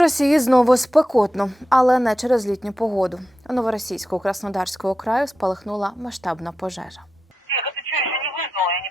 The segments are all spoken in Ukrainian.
Росії знову спекотно, але не через літню погоду. У новоросійського Краснодарського краю спалахнула масштабна пожежа. Нет, ти чуєш, я не визнала, я не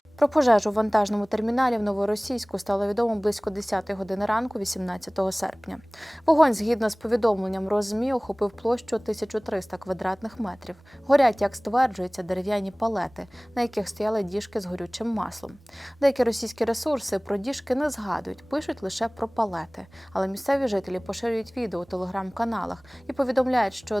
Про пожежу в вантажному терміналі в Новоросійську стало відомо близько 10 години ранку, 18 серпня. Вогонь, згідно з повідомленням РосЗМІ, охопив площу 1300 квадратних метрів. Горять, як стверджується, дерев'яні палети, на яких стояли діжки з горючим маслом. Деякі російські ресурси про діжки не згадують, пишуть лише про палети. Але місцеві жителі поширюють відео у телеграм-каналах і повідомляють, що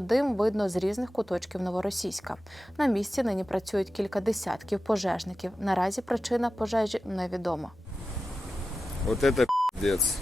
дим видно з різних куточків Новоросійська. На місці нині працюють кілька десятків пожежників. Наразі причина пожежі невідома. Вот это пиздец.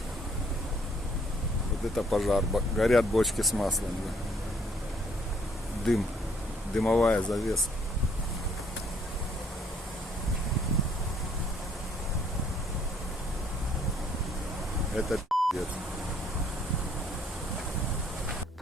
Вот это пожар. Бо- Горят бочки с маслом. да. Дым. Дымовая завеса. Это пиздец.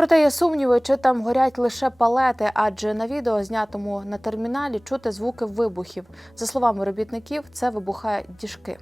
Проте є сумніви, чи там горять лише палети, адже на відео, знятому на терміналі, чути звуки вибухів. За словами робітників, це вибухають діжки.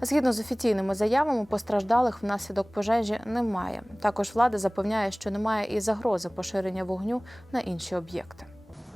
Згідно з офіційними заявами, постраждалих внаслідок пожежі немає. Також влада запевняє, що немає і загрози поширення вогню на інші об'єкти.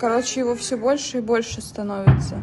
Короче, его все больше и больше становится.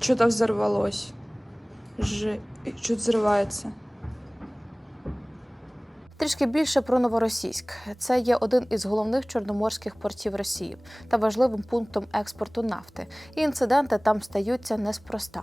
Что-то взорвалось. Ж... Что-то взрывается. Трішки більше про новоросійськ. Це є один із головних чорноморських портів Росії та важливим пунктом експорту нафти. І інциденти там стаються неспроста.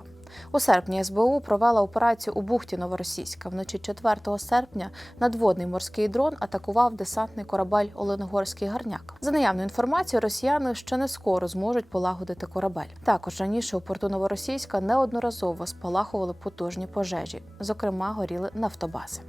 У серпні СБУ провела операцію у бухті Новоросійська. Вночі 4 серпня надводний морський дрон атакував десантний корабель Оленогорський гарняк. За наявною інформацією, росіяни ще не скоро зможуть полагодити корабель. Також раніше у порту Новоросійська неодноразово спалахували потужні пожежі, зокрема горіли нафтобази.